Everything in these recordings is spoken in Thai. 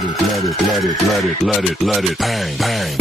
let it, let it, let it, let it, let it, let it bang, bang.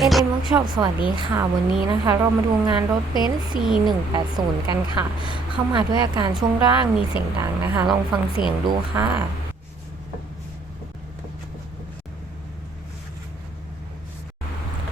เอ็นเอ็มเวิร์กช็อปสวัสดีค่ะ วันนี้นะคะ เรามาดูงานรถเบนซ์ C180 กันค่ะ เข้ามาด้วยอาการช่วงร่างมีเสียงดังนะคะ ลองฟังเสียงดูค่ะ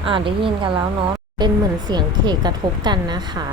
อ่าได้ยินกันแล้วเนาะเป็นเหมือนเสียงเคกกระทบกันนะคะ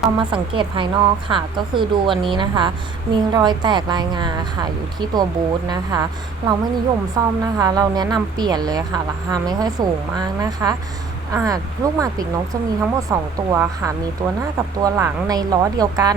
เรามาสังเกตภายนอกค่ะ ก็คือดูวันนี้นะคะ มีรอยแตกลายงาค่ะ อยู่ที่ตัวบูธนะคะ เราไม่นิยมซ่อมนะคะ เราแนะนำเปลี่ยนเลยค่ะ ราคาไม่ค่อยสูงมากนะคะอ่าลูกหมากปีกนกจะมีทั้งหมด 2 ตัวค่ะ มีตัวหน้ากับตัวหลังในล้อเดียวกัน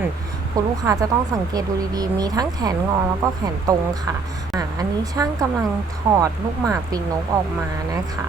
คุณลูกค้าจะต้องสังเกตดูดีๆ มีทั้งแขนงอแล้วก็แขนตรงค่ะอ่าอันนี้ช่างกำลังถอดลูกหมากปีกนกออกมานะคะ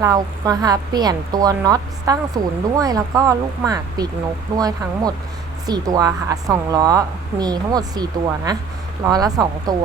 เรานะคะเปลี่ยนตัวน็อตตั้งศูนย์ด้วย แล้วก็ลูกหมากปีกนกด้วยทั้งหมด 4 ตัวค่ะ2ล้อมีทั้งหมด 4 ตัวนะล้อละ 2 ตัว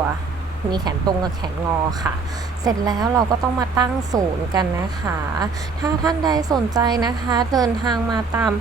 มีแขนตรงกับแขนงอค่ะ เสร็จแล้วเราก็ต้องมาตั้งศูนย์กันนะคะ ถ้าท่านใดสนใจนะคะ เดินทางมาตาม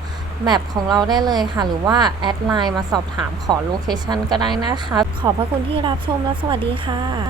แมปของเราได้เลยค่ะ หรือว่าแอดไลน์มาสอบถามขอโลเคชันก็ได้นะคะ ขอบพระคุณที่รับชมและสวัสดีค่ะ